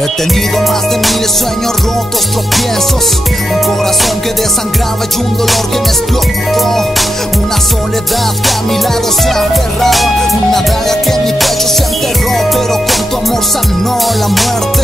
He tenido más de miles sueños rotos, tropiezos. Un corazón que desangraba y un dolor que me explotó. Una soledad que a mi lado se aferraba. Una daga que mi pecho se enterró Pero con tu amor sanó la muerte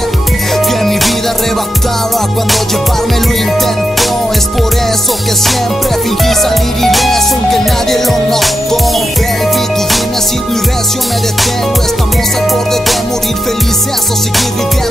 Que mi vida arrebataba. Cuando llevarme lo intentó Es por eso que siempre fingí salir ileso Aunque nadie lo notó. Baby, tú dime si mi recio me detengo. Estamos al borde de morir felices o seguir viviendo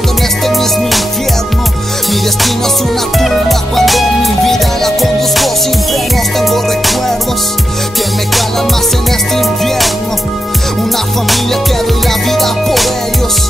familia que doy la vida por ellos.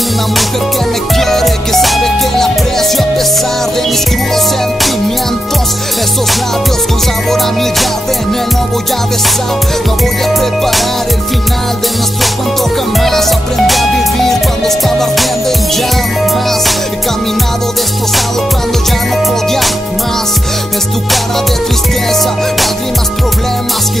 Una mujer que me quiere, que sabe que la aprecio a pesar de mis crudos sentimientos. Esos labios con sabor a mi llave, no voy a besar. No voy a preparar el final de nuestro cuento jamás. Aprendí a vivir cuando estaba ardiendo en llamas. He caminado destrozado cuando ya no podía más. Es tu cara de tristeza, lágrimas, problemas que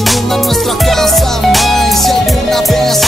inundan nuestra casa. Más si alguna vez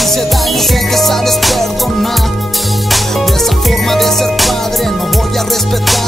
a respetar.